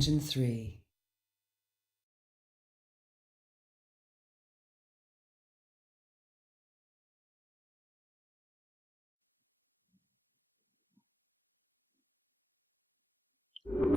Engine 3.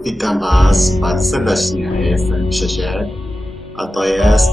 Witam Was bardzo serdecznie. Jestem Krzysiek, a to jest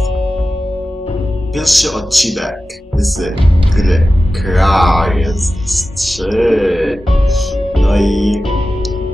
pierwszy odcinek z gry Crysis 3. No i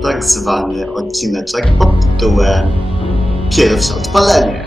tak zwany odcineczek pod tytułem Pierwsze odpalenie.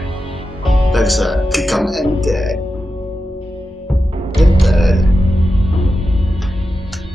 Także klikam Enter. Enter.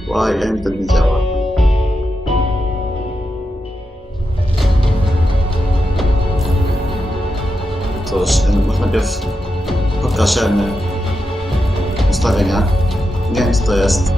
Why Enter nie działa? Cóż, może najpierw pokażemy ustawienia. Nie wiem co to jest.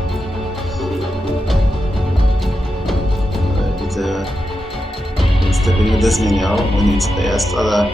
Więc tego nie będę zmieniał, bo co to jest, ale e,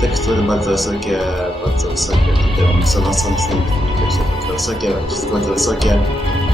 tekstury bardzo wysokie, bardzo wysokie, tutaj są na są bardzo wysokie, wszystko bardzo wysokie,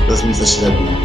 rozmice średnie.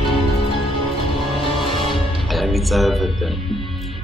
A ja widzę w tym,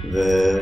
w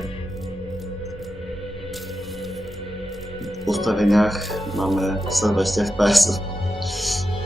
ustawieniach mamy 120 fps.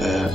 E,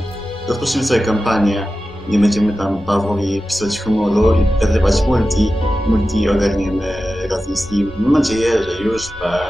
rozpoczniemy sobie kampanię. Nie będziemy tam Pawłowi pisać humoru i pokazywać multi. Multi ogarniemy razem z nim. Mam nadzieję, że już we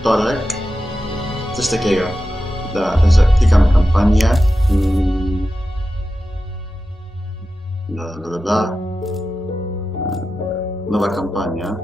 wtorek. Coś takiego. Da, także klikamy kampanię. Mm. Da, da, da, da. E, Nowa kampania.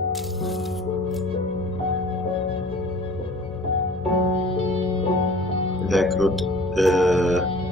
rekrut yy,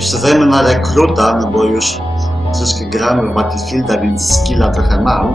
Przesadzajmy na rekruta, no bo już troszeczkę gramy w Battlefielda, więc skilla trochę mam.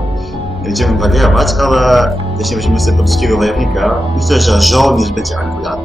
Będziemy wariować, ale jeśli weźmiemy sobie polskiego wojownika, myślę, że żołnierz będzie akurat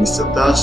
instruktaż?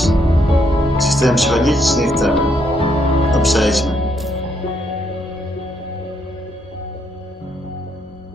Czy chcemy przechodzić, czy nie chcemy? To przejdźmy.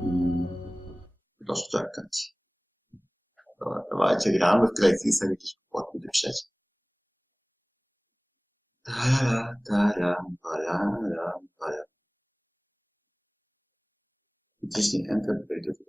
Mm, Proszę czekać. Dobra, dawajcie, gramy w Crysis, a jakieś kłopoty wyprzeć. Tarara, taram, pararam, param. Wciśnij Enter, wejdę tu.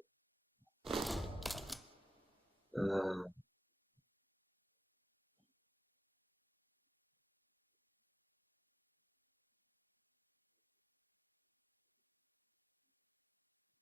Eee,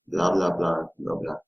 Bla, bla, bla, dobra.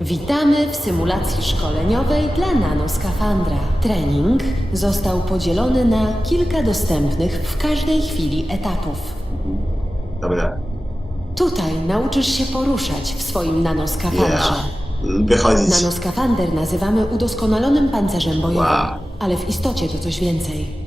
Witamy w symulacji szkoleniowej dla nanoskafandra. Trening został podzielony na kilka dostępnych w każdej chwili etapów. Dobra. Tutaj nauczysz się poruszać w swoim nanoskafandrze. Yeah. Lubię chodzić. Nanoskafander nazywamy udoskonalonym pancerzem bojowym, Wow. ale w istocie to coś więcej.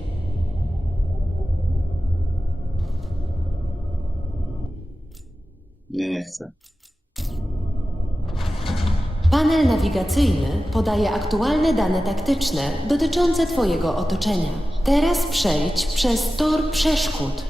Panel nawigacyjny podaje aktualne dane taktyczne dotyczące Twojego otoczenia. Teraz przejdź przez tor przeszkód.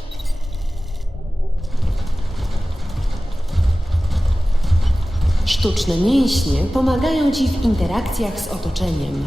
Sztuczne mięśnie pomagają Ci w interakcjach z otoczeniem.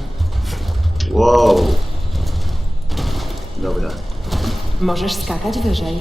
Wow. Dobra. Możesz skakać wyżej.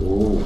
Uuu.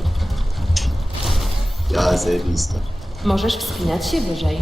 Ja zajebiste. Możesz wspinać się wyżej.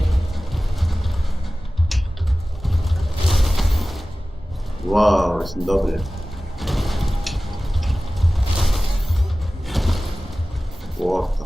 Wow, jestem dobry. The...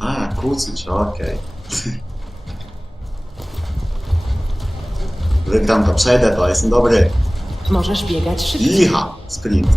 A, kłócić, okej. Wygram to, przejdę to, jestem dobry. Możesz biegać szybciej. Iha! Sprint.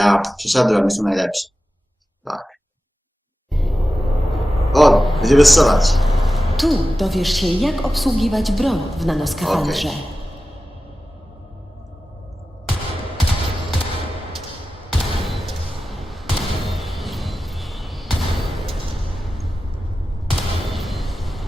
Ja przeszedłem, jestem najlepszy. Tak. O, będziemy strzelać. Tu dowiesz się, jak obsługiwać broń w nanoskafandrze. Okej.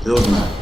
Trudne.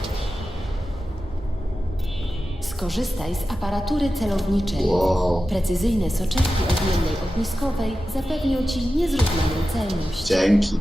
Skorzystaj z aparatury celowniczej. Wow. Precyzyjne soczewki o zmiennej ogniskowej zapewnią Ci niezrównaną celność. Dzięki.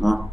No,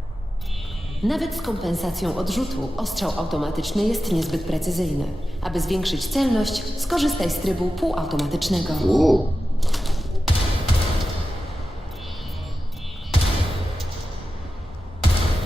Nawet z kompensacją odrzutu ostrzał automatyczny jest niezbyt precyzyjny. Aby zwiększyć celność, skorzystaj z trybu półautomatycznego. uuu.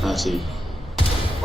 A,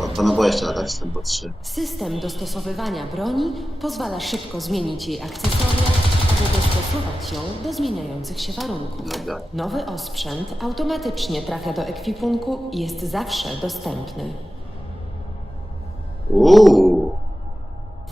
To naboje jeszcze atak jestem po trzy. System dostosowywania broni pozwala szybko zmienić jej akcesoria, aby dostosować ją do zmieniających się warunków. Dobra. Nowy osprzęt automatycznie trafia do ekwipunku i jest zawsze dostępny. Uuu.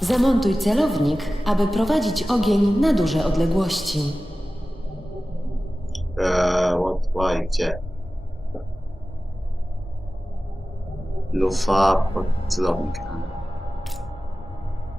Zamontuj celownik, aby prowadzić ogień na duże odległości. Eee, what, why, gdzie? Celownik. a.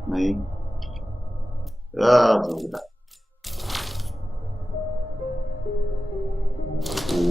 No i... A, dobra.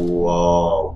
Wow.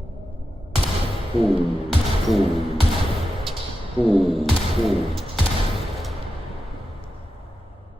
Pum, pum. Pum, pum.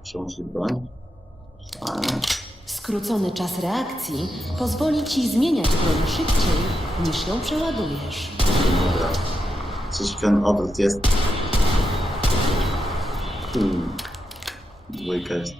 Książki broń? Skrócony czas reakcji pozwoli ci zmieniać broń szybciej, niż ją przeładujesz. Dobra. Coś ten odwrót jest. Hmm. Dwójka jest.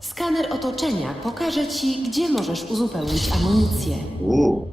Skaner otoczenia pokaże ci, gdzie możesz uzupełnić amunicję. Uuu.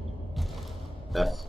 F.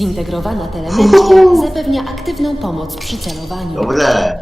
Zintegrowana telemetria zapewnia aktywną pomoc przy celowaniu. Dobre.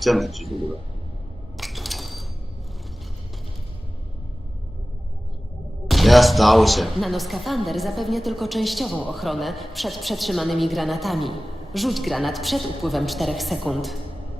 Chciałem rzucić w ogóle. Ja stało się. Nanoskafander zapewnia tylko częściową ochronę przed przetrzymanymi granatami. Rzuć granat przed upływem 4 sekund.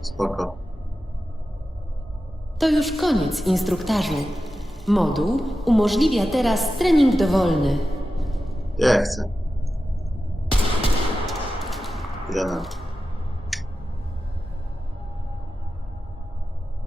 Spoko. To już koniec instruktażu. Moduł umożliwia teraz trening dowolny. Ja chcę. Granat.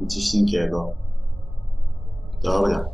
Ciśnienkiego. Dobra.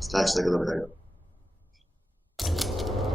Starczy tego dobrego.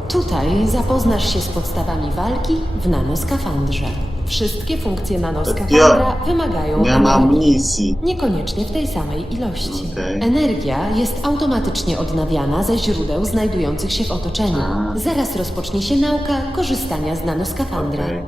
Tutaj zapoznasz się z podstawami walki w nanoskafandrze. Wszystkie funkcje nanoskafandra wymagają Nie mam energii. amunicji. Niekoniecznie w tej samej ilości. Okej. Energia jest automatycznie odnawiana ze źródeł znajdujących się w otoczeniu. A. Zaraz rozpocznie się nauka korzystania z nanoskafandra. Okej.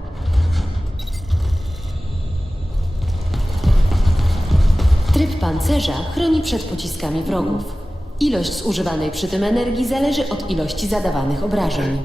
Tryb pancerza chroni przed pociskami wrogów. Ilość zużywanej przy tym energii zależy od ilości zadawanych obrażeń.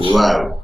Wow.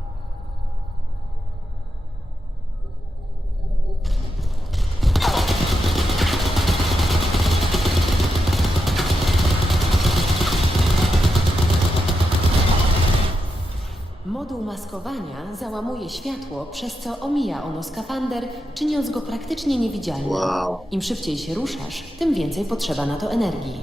Moduł maskowania załamuje światło, przez co omija ono skafander, czyniąc go praktycznie niewidzialnym. Wow. Im szybciej się ruszasz, tym więcej potrzeba na to energii.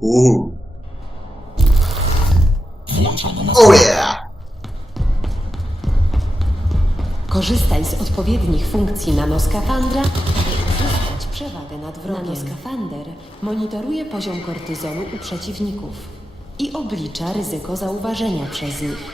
Uuu. Oh yeah! Korzystaj z odpowiednich funkcji nanoskafandra, aby uzyskać przewagę nad wrogiem. Nanoskafander monitoruje poziom kortyzolu u przeciwników i oblicza ryzyko zauważenia przez nich.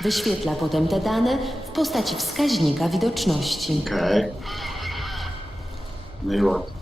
Wyświetla potem te dane w postaci wskaźnika widoczności. Okej. No i what?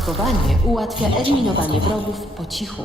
Maskowanie ułatwia eliminowanie wrogów po cichu.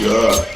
Yeah.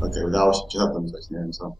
Okej, udało się przechodzić coś, nie wiem co.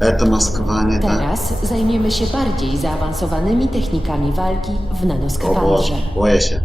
E, to maskowanie, tak? Teraz zajmiemy się bardziej zaawansowanymi technikami walki w O Boże, nanoskafandrze. boję się.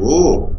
Uuu.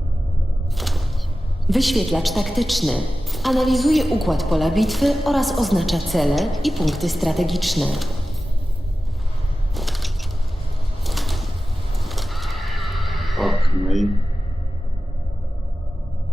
Wyświetlacz taktyczny analizuje układ pola bitwy oraz oznacza cele i punkty strategiczne. I...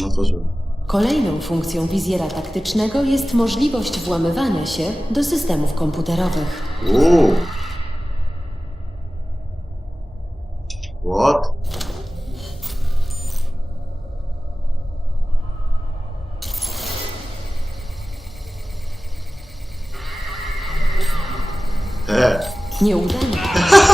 No to żeby. Kolejną funkcją wizjera taktycznego jest możliwość włamywania się do systemów komputerowych. Uuu.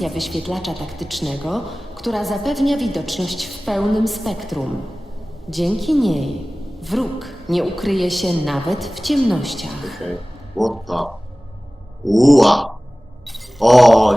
Funkcja wyświetlacza taktycznego, która zapewnia widoczność w pełnym spektrum. Dzięki niej wróg nie ukryje się nawet w ciemnościach. okej. What the? Uła! O,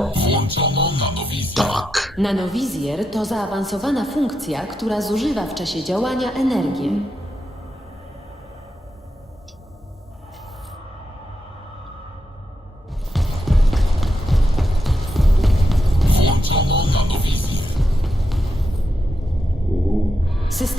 tak. Nanowizjer to zaawansowana funkcja, która zużywa w czasie działania energię.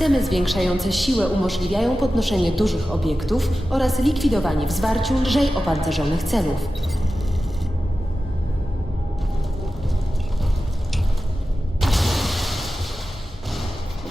Systemy zwiększające siłę umożliwiają podnoszenie dużych obiektów oraz likwidowanie w zwarciu lżej opancerzonych celów.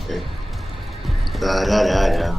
Okej. Tararara.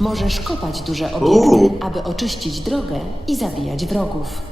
Możesz kopać duże Uuu. obiekty, aby oczyścić drogę i zabijać wrogów.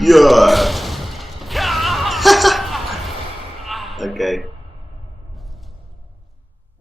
Yeah. Okej.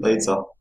No i co?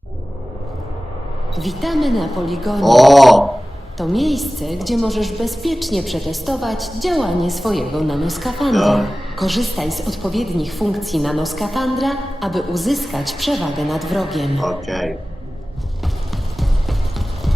Witamy na poligonie. O! To miejsce, gdzie możesz bezpiecznie przetestować działanie swojego nanoskafandra. Tak. Korzystaj z odpowiednich funkcji nanoskafandra, aby uzyskać przewagę nad wrogiem. Okej.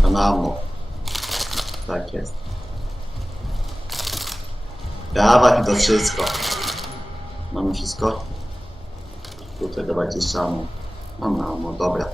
Kanamo. Tak jest. Dawaj to wszystko. Mamy wszystko? Tutaj dawajcie samo. Mamy amo, dobra.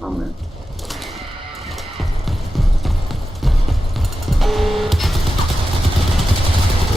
Mamy.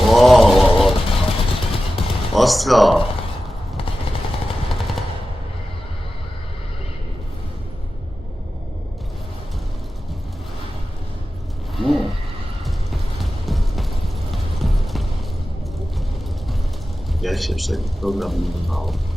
Wow, wow, wow. Ostro. U. Jak się przeprogramowują?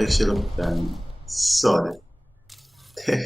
Jak się robi ten... Sorry.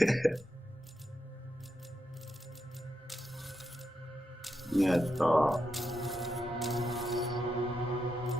Nie to...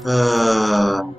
Eee...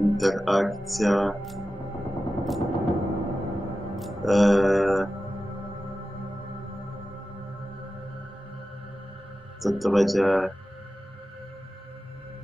Interakcja... Eee... Co to będzie?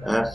F?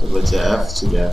To będzie F czy nie?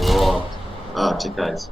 Ło. A, czekajcie.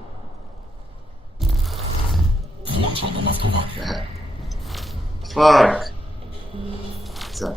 Fuck! Co?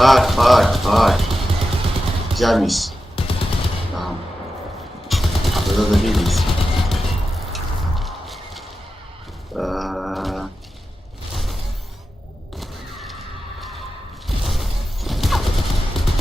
Fuck, fuck, fuck. Jamis. Tam. To do Wilis. Eee...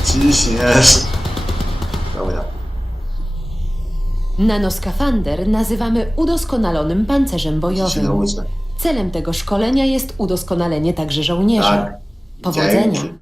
Ciśniesz. Dobra. Nanoskafander nazywamy udoskonalonym pancerzem Się bojowym. nauczę. Celem tego szkolenia jest udoskonalenie także żołnierzy. Tak. Powodzenia. Dzięki.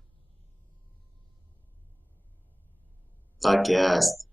Tak jest.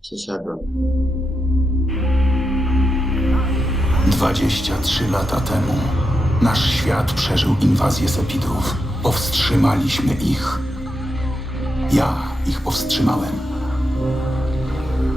Przesiadłem. 23 lata temu nasz świat przeżył inwazję sepidów. Powstrzymaliśmy ich. Ja ich powstrzymałem.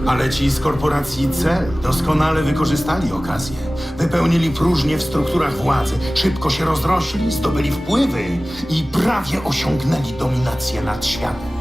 Ale ci z korporacji CEL doskonale wykorzystali okazję. Wypełnili próżnię w strukturach władzy, szybko się rozrośli, zdobyli wpływy i prawie osiągnęli dominację nad światem.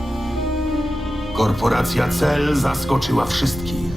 Korporacja CEL zaskoczyła wszystkich.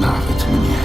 Nawet mnie.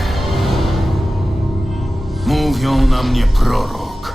Mówią na mnie prorok.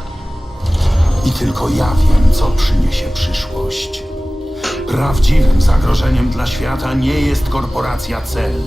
I tylko ja wiem, co przyniesie przyszłość. Prawdziwym zagrożeniem dla świata nie jest korporacja CEL.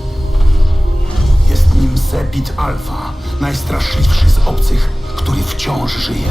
Jest nim Sepid Alpha, najstraszliwszy z obcych, który wciąż żyje.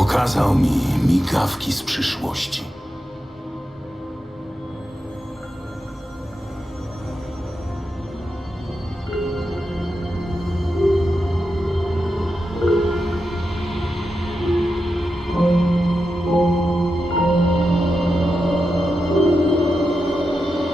Pokazał mi migawki z przyszłości.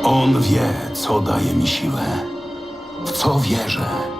On wie, co daje mi siłę, w co wierzę.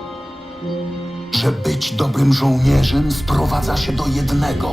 Że być dobrym żołnierzem sprowadza się do jednego.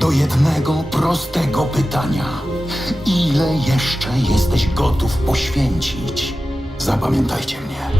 Do jednego prostego pytania. Ile jeszcze jesteś gotów poświęcić? Zapamiętajcie mnie.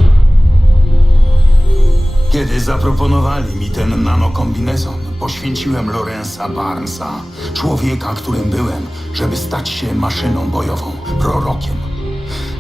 Kiedy zaproponowali mi ten nanokombinezon, poświęciłem Lorenza Barnesa, człowieka, którym byłem, żeby stać się maszyną bojową, prorokiem.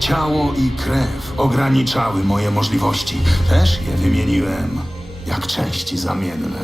Ciało i krew ograniczały moje możliwości. Też je wymieniłem jak części zamienne.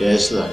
Nieźle.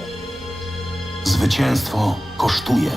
Zwycięstwo kosztuje.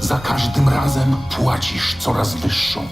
Za każdym razem płacisz coraz wyższą.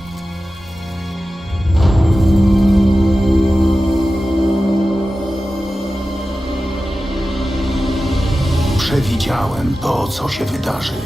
Przewidziałem to, co się wydarzy.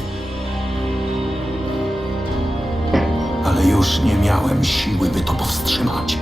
Ale już nie miałem siły, by to powstrzymać.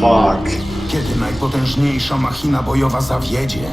Fuck? Kiedy najpotężniejsza machina bojowa zawiedzie,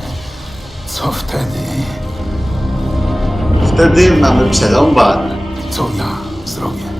co wtedy? Wtedy mamy przerąbane. Co ja zrobię?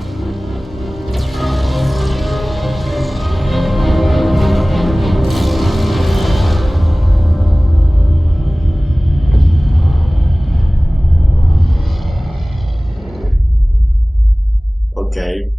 Okej.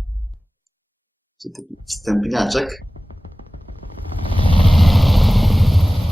Czy taki wstępniaczek?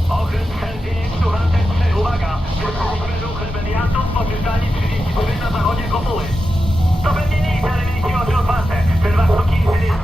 Okręt Sentinel Tuchante 3, uwaga! Wyszliśmy ruch rebeliantów po przystani 33 na zachodzie kopuły. To będzie nic, ale mieliście oczy otwarte. Ten wasz sukinsyn jest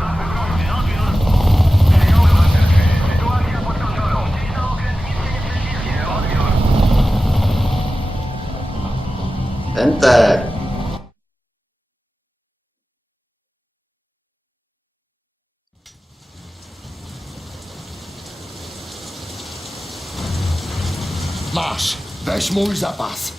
weź mój zapas.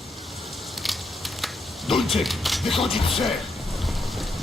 Duńczyk, wychodzi trzech.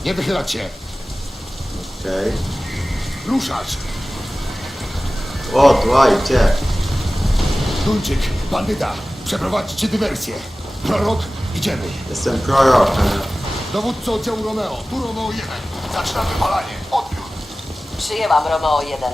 Nie wychylać się. Okej. Ruszasz. O, gdzie? Duńczyk, bandyta, przeprowadźcie dywersję. Prorok, idziemy. Jestem prorokiem. Dowódco oddziału Romeo, tu Romeo 1. Zaczynam wypalanie. Odbiór. Przyjęłam Romeo 1.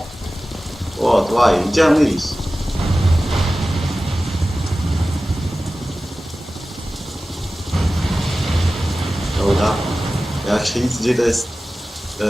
O, gdzie mam iść? Dobra. Jak się nic dzieje, to jest e,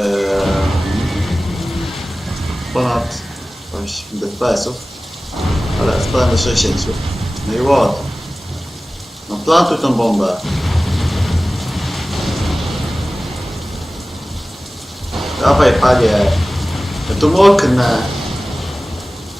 ponad 8 FPS-ów, ale spadam do 60. No i what? No plantuj tą bombę. Dawaj panie. Ja tu moknę.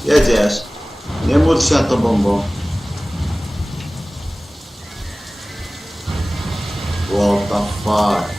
Jedziesz. Nie módl się nad tą bombą. What the fuck?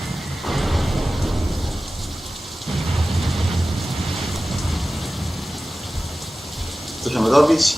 Co się robić?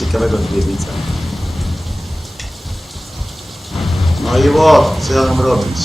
Ciekawego nie widzę. No i what? Co ja mam robić?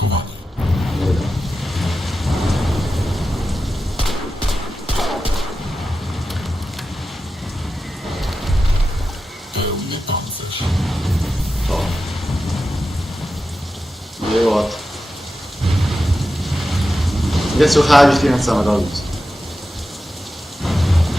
Dobra. Pełny pancerz. O. I łot. Nie słuchali, nie wiem co mam robić.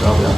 Dobra.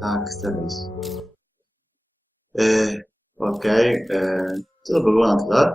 Tak, chcę wyjść. Yy, Okej, yy, to by było na tyle.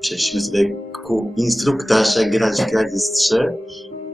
Przejdźmy sobie ku instruktorze grać w Crysis 3.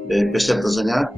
Yy, pierwsze wrażenia?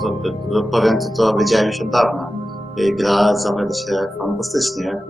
To, to, powiem to, co wiedziałem już od dawna. Yy, Gra zapowiada się fantastycznie.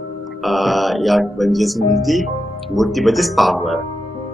A jak będzie z multi? Multi będzie z Pawłem.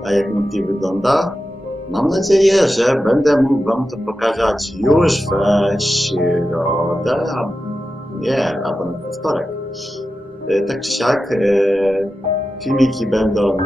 A jak multi wygląda? Mam nadzieję, że będę mógł wam to pokazać już we środę, nie, albo na wtorek. E, Tak czy siak, e, filmiki będą e,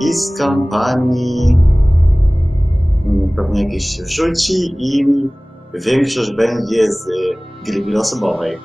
i z kampanii, mm, pewnie jakieś wrzuci i większość będzie z gry wieloosobowej.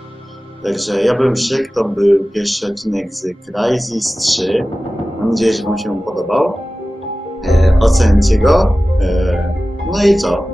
Także ja bym się, to był pierwszy odcinek z Crysis 3. Mam nadzieję, że Wam się podobał. E, ocencie go. E, no i co?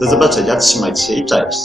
Do zobaczenia, trzymajcie się i cześć!